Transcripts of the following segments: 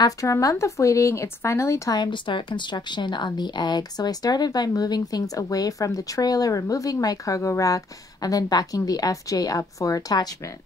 After a month of waiting, it's finally time to start construction on the egg. So I started by moving things away from the trailer, removing my cargo rack, and then backing the FJ up for attachment.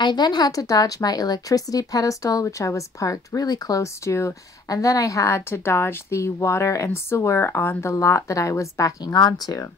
I then had to dodge my electricity pedestal, which I was parked really close to, and then I had to dodge the water and sewer on the lot that I was backing onto.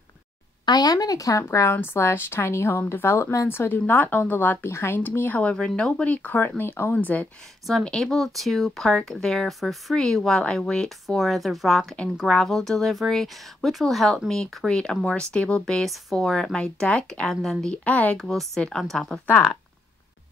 I am in a campground slash tiny home development, so I do not own the lot behind me. However, nobody currently owns it, so I'm able to park there for free while I wait for the rock and gravel delivery, which will help me create a more stable base for my deck, and then the egg will sit on top of that.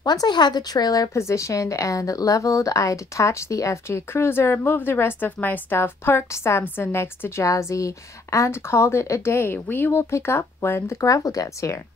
Once I had the trailer positioned and leveled, I detached the FJ Cruiser, moved the rest of my stuff, parked Samson next to Jazzy, and called it a day. We will pick up when the gravel gets here.